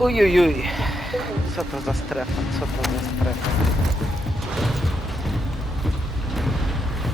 Uj, uj, uj. Co to za strefa? Co to za strefa?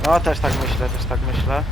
No, też tak myślę, też tak myślę.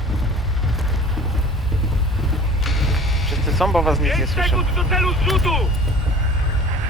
Wszyscy są, bo was nic nie 5 słyszę. sekund do celu zrzutu!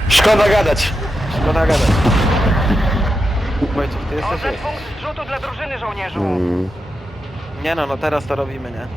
Szkoda gadać. Szkoda gadać. Wojciech, ty jesteś? Oddać punkt zrzutu dla drużyny żołnierzu. Nie no, no teraz to robimy, nie?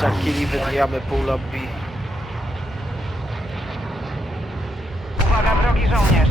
Dwadzieścia kili wybijamy pół lobby. Uwaga, drogi żołnierz.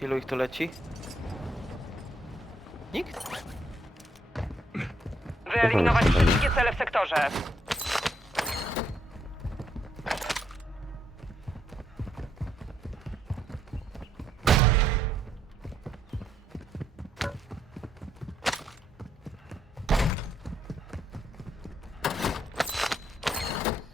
Ilu ich tu leci? Nikt? Wyeliminować wszystkie cele w sektorze.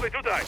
Szturmowy tutaj!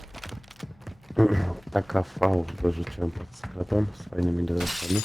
taka V wyrzuciłem pod sklepem z fajnymi dodatkami.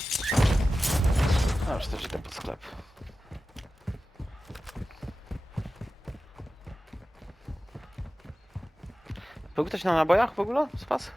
No, już też idę pod sklep. Był ktoś na nabojach w ogóle? Z was?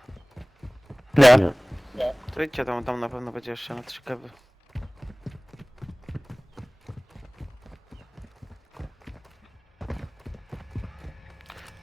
Nie. To idźcie tam, tam na pewno będzie jeszcze na trzy kewy.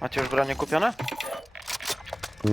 Macie już bronie kupione?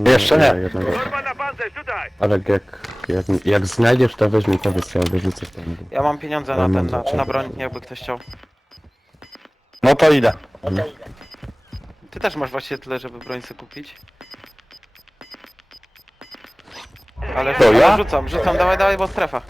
Jeszcze nie. Jednego. Na pancerz tutaj! Ale jak, jak, jak znajdziesz to weź mi powiedz, ja wyrzucę tam. Ja mam pieniądze Ja na mam ten, na, na broń, jakby ktoś chciał. No to idę. Ty też masz właściwie tyle, żeby broń sobie kupić. Ale To ja? rzucam, rzucam, dawaj, dawaj, bo strefa.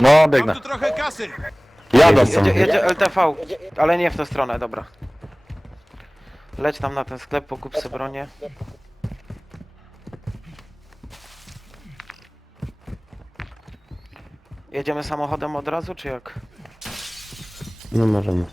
No, biegnę. tu trochę kasy! Jadą Jedzie, jedzie LTV, ale nie w tę stronę, dobra. Leć tam na ten sklep, pokup sobie bronię. Jedziemy samochodem od razu, czy jak? No możemy.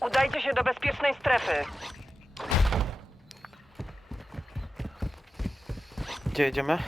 Udajcie się do bezpiecznej strefy. Gdzie jedziemy?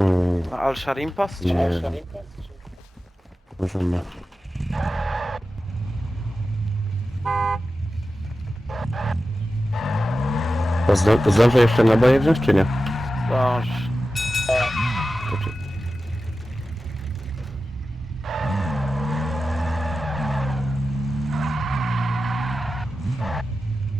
Mm, Na Al Sharim Pass? Czy... nie. Możemy. To zdo- zdążę jeszcze naboje wziąć, czy nie? Zdąż. To czy...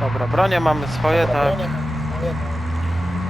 Dobra, bronie mamy swoje, tak.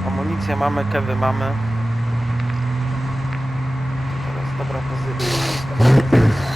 Amunicję mamy, kewy mamy. To teraz dobra pozycja.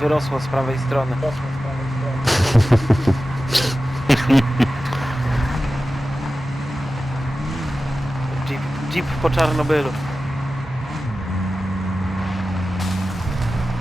Wyrosło z prawej strony. Jeep, Jeep po Czarnobylu.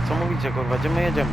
Co mówi mówicie, kurwa, gdzie my jedziemy?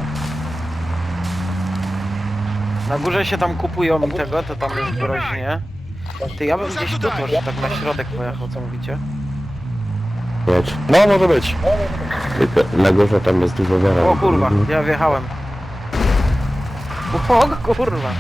Na górze się tam kupują i tego, to tam jest groźnie. Ty, ja bym gdzieś tu też tak na środek pojechał, co mówicie? Jedź. No, może być. Tylko na górze tam jest dużo wiara. O kurwa, ja wjechałem. O kurwa.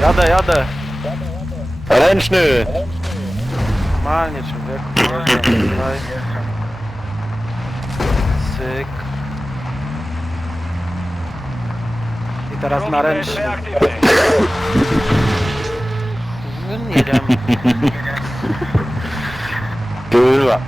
Jadę, jadę. Ręczny! Normalnie człowieku, jeżdżam tutaj. Syk. I teraz na ręczny. No, Nie wiem. Kurwa.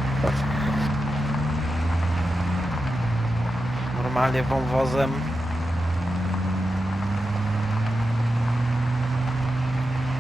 Normalnie wąwozem.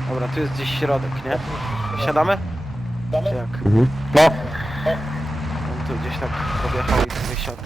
Dobra, tu jest gdzieś środek, nie? Siadamy? Czy Jak? Mhm. No, On tu gdzieś tak podjechał i sobie siadł.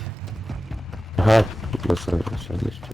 Aha, no sobie siadliście.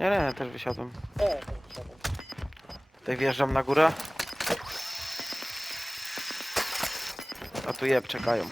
Nie, nie, też wysiadłem. Tutaj wjeżdżam na górę. A tu jeb czekają.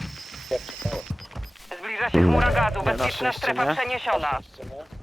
Zbliża się chmura gazu. Nie, na Bezpieczna szczęście strefa nie. przeniesiona.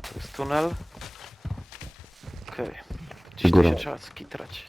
Tu jest tunel. Okej. Gdzieś tu Góra. się trzeba skitrać.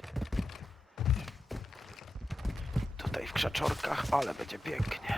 Tutaj w krzaczorkach, ale będzie pięknie.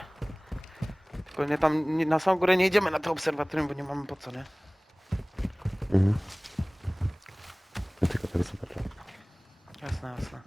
Tylko nie tam, nie, na samą górę nie idziemy na to obserwatorium, bo nie mamy po co, nie? Mhm. Ja tylko tak zobaczę. Jasne, jasne.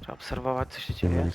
Trzeba obserwować, co się Nie dzieje.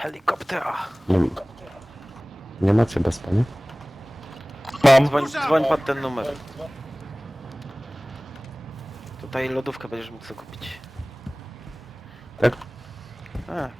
Helikoptera. Nie, nie macie bez pani? mam. Dzwoń, dzwoń pod ten numer. Tutaj lodówkę będziesz mógł sobie kupić. Tak? Tak.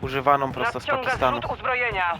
Używaną prosto z Nadciąga Pakistanu. zrzut uzbrojenia.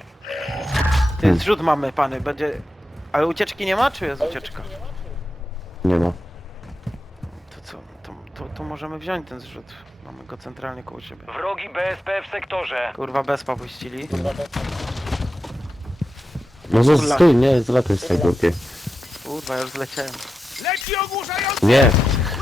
Ty, zrzut mamy, pany, będzie... Ale ucieczki nie ma, czy jest ucieczka? Nie ma. To co, to, to, to możemy wziąć ten zrzut. Mamy go centralnie koło siebie. Wrogi BSP w sektorze. Kurwa, bezpa puścili. No zo- stój, nie, zlatuj z tej górki. Kurwa, już zleciałem. Leci ogłuszający! Nie!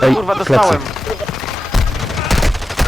Ej, Kurwa, plecy. dostałem.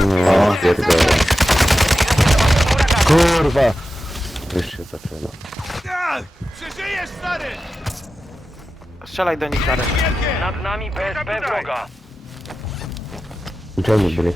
No, pierdolę. Kurwa! Już się zaczęło. Ach, Przeżyjesz, stary! Strzelaj do nich. Wielkie! Nad nami BSP wroga. Gdzie oni byli?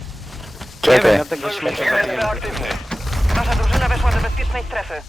Nie wiem, Czekaj. ja tego zabiję. aktywny. Wasza drużyna weszła do bezpiecznej strefy.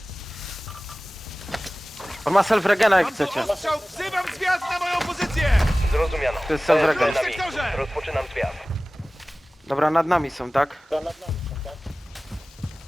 On ma self-regena jak chcecie. ostrzał, wzywam zwiat na moją pozycję! Zrozumiano. To jest self-regen. W sektorze! Rozpoczynam zwiat. Dobra, nad nami są, tak?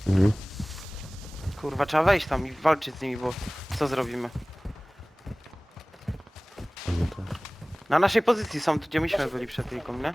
Mhm. Kurwa, trzeba wejść tam i walczyć z nimi, bo co zrobimy? No to... Na naszej pozycji są, tu gdzie myśmy byli przed chwilką, nie?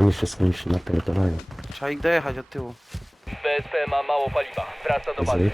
Oni wszystko mi się napierdalają. Trzeba ich dojechać od tyłu. BSP ma mało paliwa. Wraca do bazy. Jeżeli...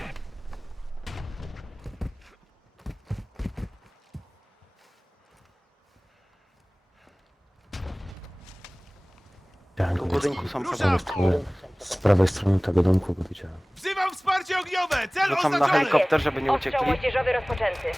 Widziałem Tu w go budynku są z prawej strony, z prawej strony tego domku go widziałem. Wzywam wsparcie ogniowe! Cel Rzucam na oznaczony! helikopter, żeby nie Ostrzał uciekli. moździerzowy rozpoczęty.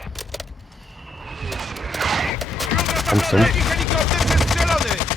Tam są. helikopter zestrzelony!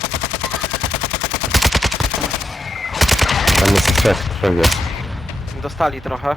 Trzech jest. Dostali trochę.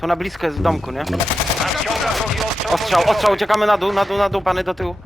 Tu na blisko jest w domku, nie? Nadciąga wrogi ostrzał. Ostrzał, ostrzał, uciekamy na dół, na dół, na dół, pany do tyłu.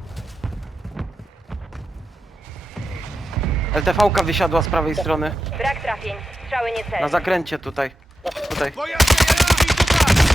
LTV-ka wysiadła z prawej strony. Brak trafień. Strzały Na zakręcie tutaj. Tutaj.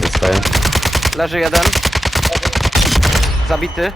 Zostaje. Leży jeden. Zabity.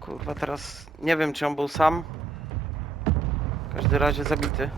Kurwa, teraz nie wiem, czy on był sam. W każdym razie zabity.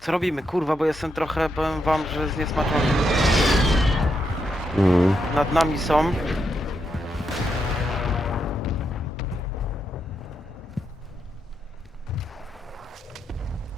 Co robimy? Kurwa, bo jestem trochę, powiem wam, że zniesmaczony. Mhm. Nad nami są.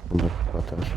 Chyba chyba też.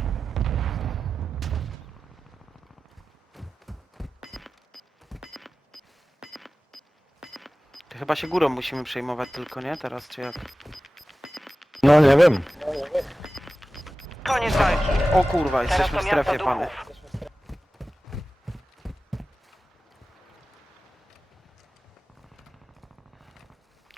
To chyba się górą musimy przejmować tylko, nie? Teraz, czy jak? No nie wiem. Koniec walki. O kurwa, jesteśmy to w strefie, miasto duchów.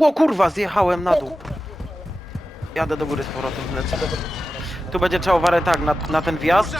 O kurwa, zjechałem na dół. Jadę do góry z powrotem, lecę. Tu będzie trzeba uważać tak, na, na ten wjazd!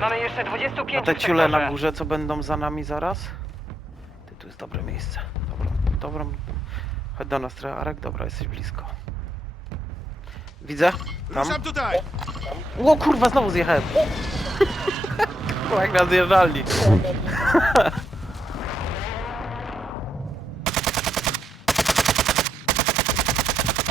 Mamy jeszcze 25 na te w ciule na górze, co będą za nami zaraz. Dobre miejsce. Dobra, dobra. Chodź do nas Arek, dobra, jesteś blisko. Widzę, tam. Ruszam tutaj! O kurwa, znowu zjechałem. Kurwa, jak nas zjeżdżali.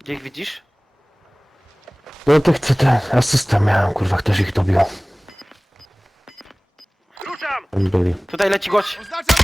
Gdzie ich widzisz? No tych co ten asysta miałem, kurwa, ktoś ich dobił. Tam byli. Tutaj leci gość. Oznaczam!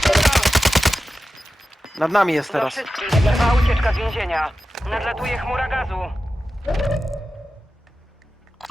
Nad nami jest teraz. wszystkich. Trwa ucieczka z więzienia. Nadlatuje chmura gazu.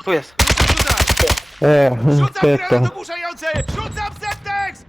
Tu jest. Tutaj! E, Rzucam granat ogłuszający! Rzucam septex!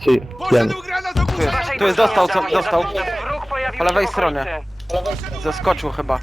ci, Poszedł granat ogłuszający! Tu jest, dostał, co- dostał. zatrzymać. Wróg pojawił Po lewej się w okolicy. stronie. Zeskoczył chyba.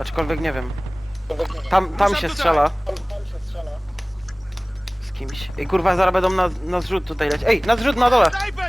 Aczkolwiek nie wiem. Tam, tam się strzela. Kimś. Ej kurwa, zaraz będą na, na zrzut tutaj lecieć. Ej, na zrzut na dole! Uwaga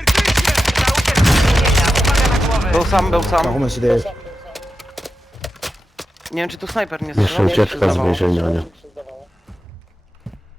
na głowy. Był sam, był sam. There. Nie wiem czy tu snajper nie Jeszcze strzelał. ucieczka z Zdawało. więzienia, nie?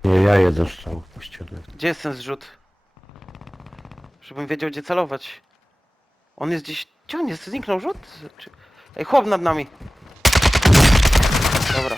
Nie, ja jeden strzał puściłem. Gdzie jest ten zrzut? Żebym wiedział gdzie celować. On jest gdzieś... Gdzie on jest? Zniknął rzut? Czy... Ej, chłop nad nami. Dobra.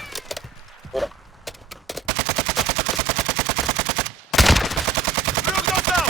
Wróg dostał!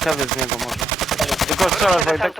Weź kawy z niego może. Tylko się Wojtek,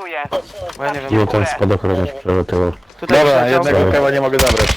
bo ja nie wiem. Nie, ten spadochroniarz przelotywał. Tutaj Dobra, przyleciał. jednego kawa nie mogę zabrać.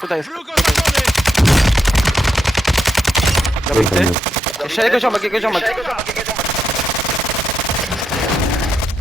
Tutaj jest zabity. Jeszcze jego ziomek, jego ziomek.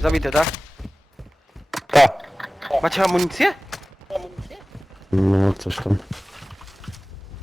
Zabity, tak? Ta. Macie amunicję? No, coś tam.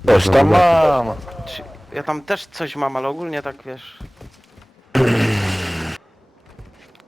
Coś tam mam. Czy... Ja tam też coś mam, ale ogólnie tak wiesz.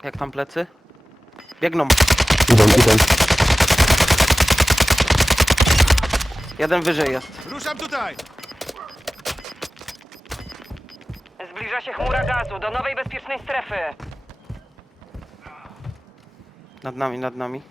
Jak tam plecy? Biegną. Idą, idą. Jeden wyżej jest. Ruszam tutaj! Zbliża się chmura gazu do nowej bezpiecznej strefy. Nad nami, nad nami.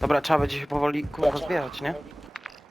Dobra, trzeba będzie się powoli kurwa zbierać, nie?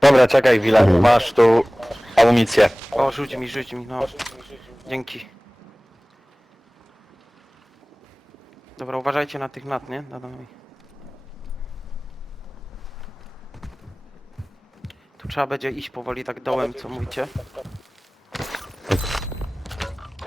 Dobra, czekaj chwilę. Masz tu amunicję. O, rzuć mi, rzuć mi, no. Dzięki. Dobra, uważajcie na tych nad, nie? Nad nami. Tu trzeba będzie iść powoli tak dołem, co mówicie.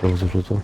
Jak zrzucał.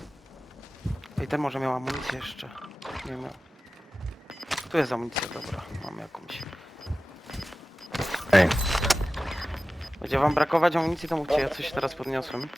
I ten może miał amunicję jeszcze. Nie miał. Tu jest amunicja, dobra. Mam jakąś. Ej. Będzie wam brakować amunicji, to mówcie, ja coś teraz podniosłem.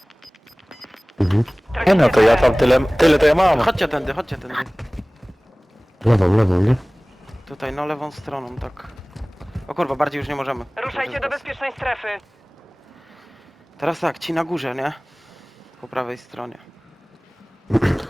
Mhm. Nie no, to ja tam tyle, tyle to ja mam. Chodźcie tędy, chodźcie tędy. Lewą, lewą, nie? Tutaj, no lewą stroną, tak. O kurwa, bardziej już nie możemy. Ruszajcie do bezpiecznej strefy. Teraz tak, ci na górze, nie? Po prawej stronie.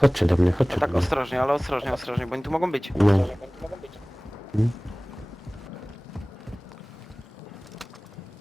Chodźcie do mnie, chodźcie do Tak mnie. ostrożnie, ale ostrożnie, ostrożnie, bo oni tu mogą być. No.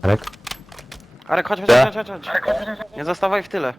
Arek? Arek, chodź, chodź, Tak? chodź, chodź, chodź. Nie zostawaj w tyle.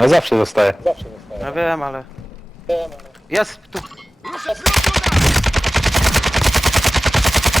Ja zawsze zostaję. Ja wiem, ale... Jest, tu.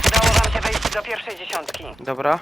Udało wam się wejść do pierwszej dziesiątki. Dobra.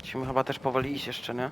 Musimy chyba też powoli iść jeszcze, nie?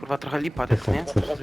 Kurwa, trochę lipa jest, nie? Cały czas.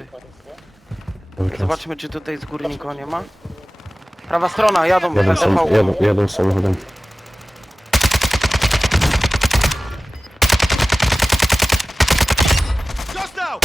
Zobaczmy, czy tutaj z góry nikogo nie ma. Prawa strona, jadą, Jadą, sam, PTV. jadą, jadą samochodem. Dostał!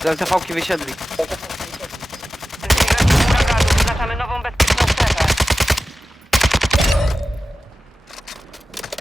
Z LTV-ki wysiedli. Zbliża się. Wyznaczamy nową bezpieczną strefę.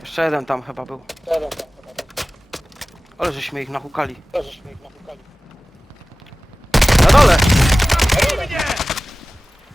Jeszcze jeden tam chyba był. Ale żeśmy ich nachukali. Na dole!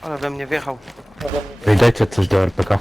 Ale we mnie wjechał. Ej, dajcie coś do RPK.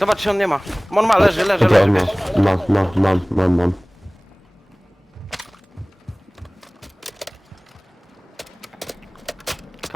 Zobacz, czy on nie ma. On ma, leży, leży, Gdzie leży. on ma? wiesz. Ma, ma, mam, mam, mam.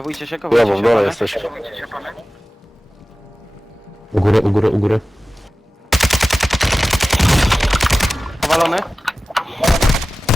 Kawujcie się, kawujcie Brawo, w dole jesteś. U góry, u góry, u góry. Powalony?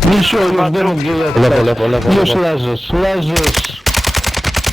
Misiu, już wiem gdzie jest. Lewo, lewo, lewo. Już leżysz, leżysz.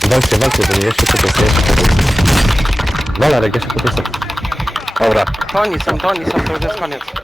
Walcie, walcie, to nie jeszcze podniosę, jeszcze podniosę. Walerek, jeszcze podniosę. Dobra. To oni są, to oni są, to już jest koniec.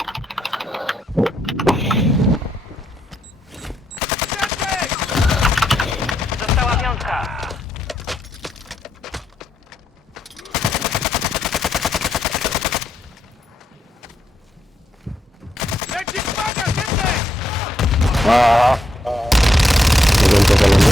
Jeden powalony.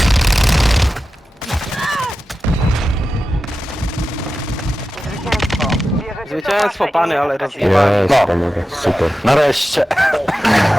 Zwycięstwo. To pany, ale rozjebali. Jest, No. panowie, super. nareszcie.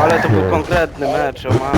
Ale to był konkretny mecz, o ma.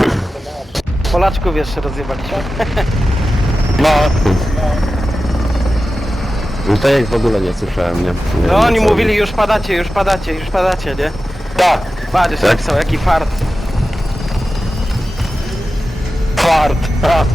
Polaczków jeszcze rozjebaliśmy. No, No to jak w ogóle nie słyszałem, nie? nie No oni mówili już padacie, już padacie, już padacie, nie? tak. Patrz, są, jaki fart. Fart. Ha.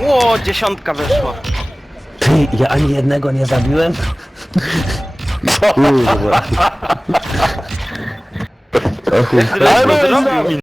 Ło, dziesiątka wyszła. Ty, ja ani jednego nie zabiłem? Kurwa. O chuj, Ale zrobił.